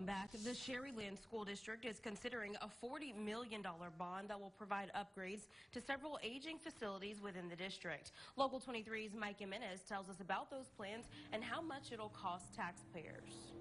Back, the Sharyland School District is considering a $40 million bond that will provide upgrades to several aging facilities within the district. Local 23's Mike Jimenez tells us about those plans and how much it'll cost taxpayers.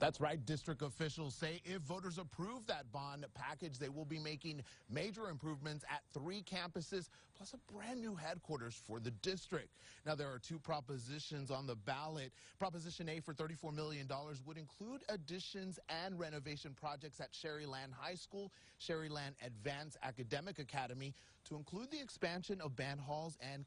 That's right. District officials say if voters approve that bond package, they will be making major improvements at three campuses, plus a brand new headquarters for the district. Now, there are two propositions on the ballot. Proposition A for $34 million would include additions and renovation projects at Sharyland High School, Sharyland Advanced Academic Academy, to include the expansion of band halls and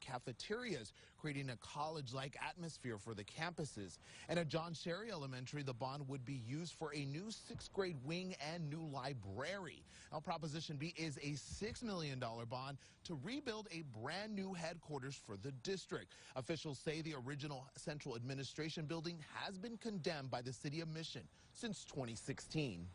cafeterias, creating a college-like atmosphere for the campuses. And at John Shary Elementary, the bond would be used for a new sixth grade wing and new library. Now, Proposition B is a $6 million bond to rebuild a brand new headquarters for the district. Officials say the original central administration building has been condemned by the city of Mission since 2016.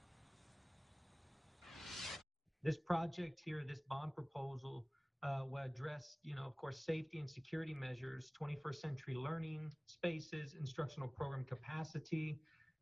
This project here, this bond proposal, uh, will address, you know, of course, safety and security measures, 21st century learning spaces, instructional program capacity,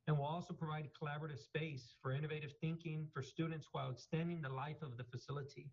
and will also provide collaborative space for innovative thinking for students while extending the life of the facility.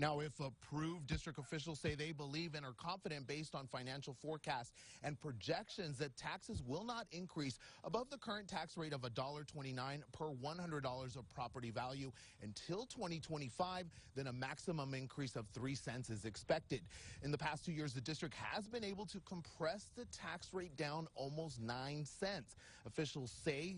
Now, if approved, district officials say they believe and are confident based on financial forecasts and projections that taxes will not increase above the current tax rate of $1.29 per $100 of property value until 2025. Then a maximum increase of 3 cents is expected. In the past two years, the district has been able to compress the tax rate down almost 9 cents. Officials say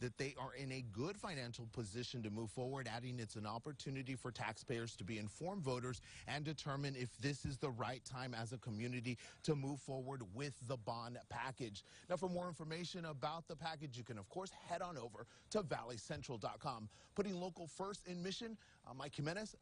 that they are in a good financial position to move forward, adding it's an opportunity for taxpayers to be informed voters voters and determine if this is the right time as a community to move forward with the bond package. Now, for more information about the package, you can, of course, head on over to valleycentral.com. Putting local first in mission, uh, Mike Jimenez.